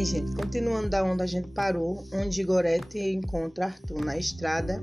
Bem, gente, continuando da onde a gente parou, onde Gorete encontra Arthur na estrada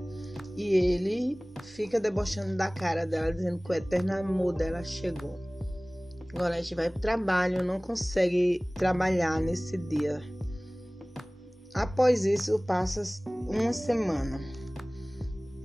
e ele fica debochando da cara dela, dizendo que o eterno amor dela chegou. Gorete vai pro trabalho, não consegue trabalhar nesse dia. Após isso, passa uma semana.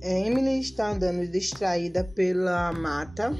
Emily está andando distraída pela mata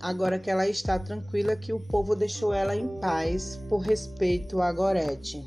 agora que ela está tranquila que o povo deixou ela em paz por respeito a Gorete.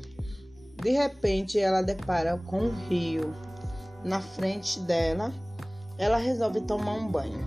De repente, ela depara com um rio na frente dela. Ela resolve tomar um banho.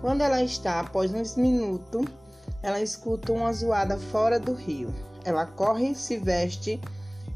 Quando ela está, após uns minutos, ela escuta uma zoada fora do rio. Ela corre, se veste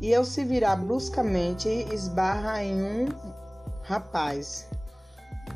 e, ao se virar bruscamente, esbarra em um rapaz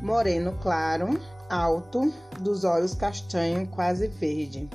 moreno claro alto, dos olhos castanho, quase verde.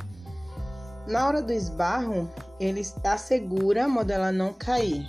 Na hora do esbarro, ele assegura modela não cair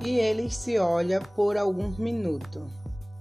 e ele se olha por alguns minutos.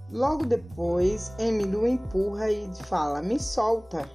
Logo depois, Emílio empurra e fala: Me solta.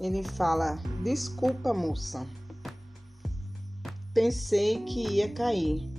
Ele fala: Desculpa, moça. Pensei que ia cair.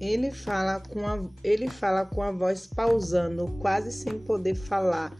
Ele fala com a, ele fala com a voz pausando, quase sem poder falar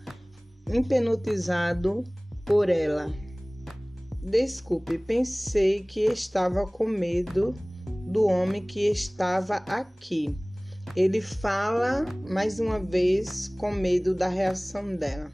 hipnotizado por ela. Desculpe, pensei que estava com medo do homem que estava aqui. Ele fala mais uma vez com medo da reação dela.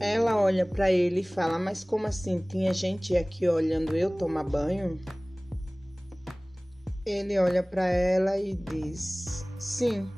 Ela olha para ele e fala: Mas como assim? Tinha gente aqui olhando eu tomar banho? Ele olha para ela e diz: Sim,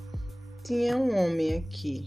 tinha um homem aqui.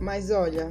Mas olha,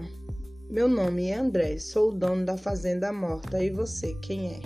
meu nome é André, sou o dono da fazenda morta e você quem é?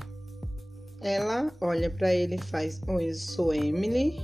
Ela olha para ele e faz: Oi, sou Emily,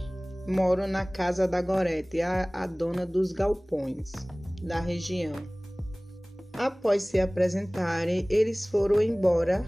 moro na casa da Gorete, a, a dona dos galpões da região. Após se apresentarem, eles foram embora,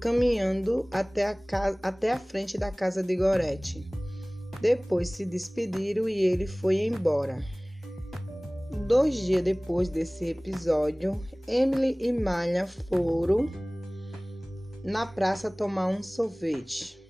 caminhando até a, casa, até a frente da casa de Gorete. Depois se despediram e ele foi embora. Dois dias depois desse episódio, Emily e Malha foram na praça tomar um sorvete.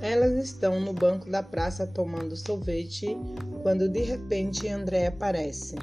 Elas estão no banco da praça tomando sorvete quando de repente André aparece.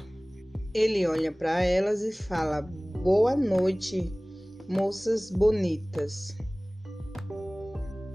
Ele olha para elas e fala: Boa noite, moças bonitas.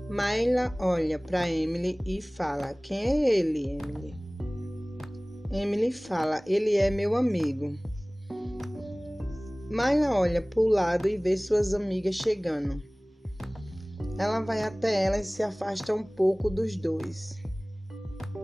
Mayla olha para Emily e fala: Quem é ele, Emily? Emily fala: Ele é meu amigo. Mayla olha para o lado e vê suas amigas chegando. Ela vai até ela e se afasta um pouco dos dois.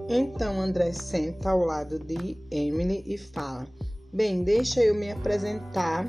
Então André senta ao lado de Emily e fala: Bem, deixa eu me apresentar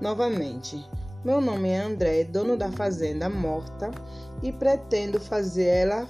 novamente. Meu nome é André, dono da fazenda morta e pretendo fazer ela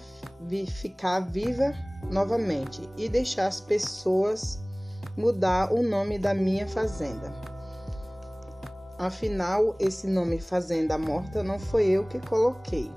ficar viva novamente e deixar as pessoas mudar o nome da minha fazenda. Afinal, esse nome Fazenda Morta não foi eu que coloquei.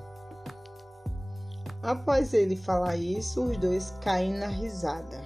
Após ele falar isso, os dois caem na risada.